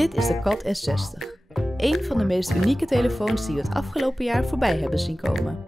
Dit is de Cat S60. Een van de meest unieke telefoons die we het afgelopen jaar voorbij hebben zien komen.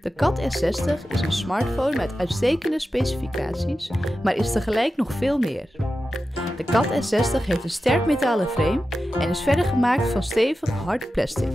De Cat S60 is een smartphone met uitstekende specificaties, maar is tegelijk nog veel meer. De Cat S60 heeft een sterk metalen frame en is verder gemaakt van stevig hard plastic.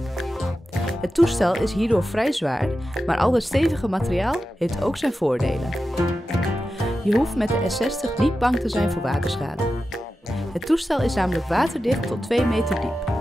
Het toestel is hierdoor vrij zwaar, maar al het stevige materiaal heeft ook zijn voordelen. Je hoeft met de S60 niet bang te zijn voor waterschade. Het toestel is namelijk waterdicht tot 2 meter diep.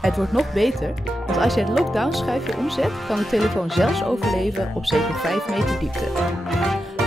Het wordt nog beter, want als je het lockdown schuifje omzet, kan de telefoon zelfs overleven op zeker 5 meter diepte.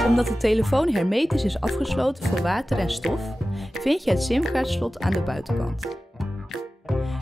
Omdat de telefoon hermetisch is afgesloten voor water en stof, vind je het simkaartslot aan de buitenkant.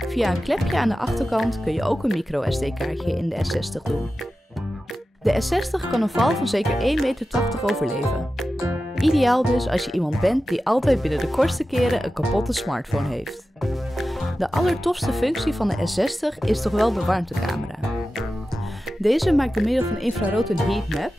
Via een klepje aan de achterkant kun je ook een micro SD-kaartje in de S60 doen. De S60 kan een val van zeker 1,80 meter overleven. Ideaal dus als je iemand bent die altijd binnen de kortste keren een kapotte smartphone heeft. De allertofste functie van de S60 is toch wel de warmtecamera. Deze maakt door middel van infrarood een heatmap,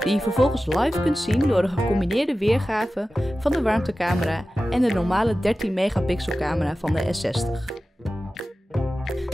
die je vervolgens live kunt zien door een gecombineerde weergave van de warmtecamera en de normale 13 megapixel camera van de S60.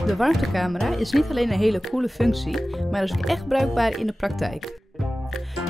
De warmtecamera is niet alleen een hele coole functie, maar is ook echt bruikbaar in de praktijk.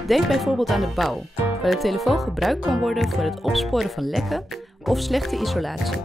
Denk bijvoorbeeld aan de bouw, waar de telefoon gebruikt kan worden voor het opsporen van lekken of slechte isolatie.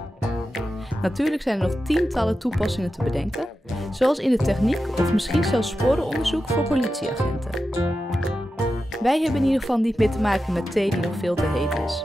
Natuurlijk zijn er nog tientallen toepassingen te bedenken, zoals in de techniek of misschien zelfs sporenonderzoek voor politieagenten. Wij hebben in ieder geval niet meer te maken met thee die nog veel te heet is.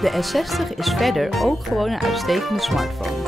De S60 is verder ook gewoon een uitstekende smartphone.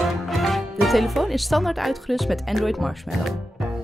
De telefoon is standaard uitgerust met Android Marshmallow.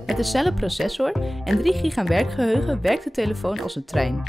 Met een snelle processor en 3 GB werkgeheugen werkt de telefoon als een trein.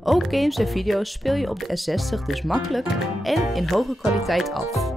Ook games en video's speel je op de S60 dus makkelijk en in hoge kwaliteit af.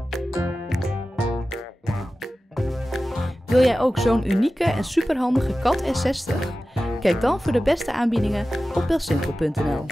Wil jij ook zo'n unieke en superhandige kat S60? Kijk dan voor de beste aanbiedingen op belsinkel.nl.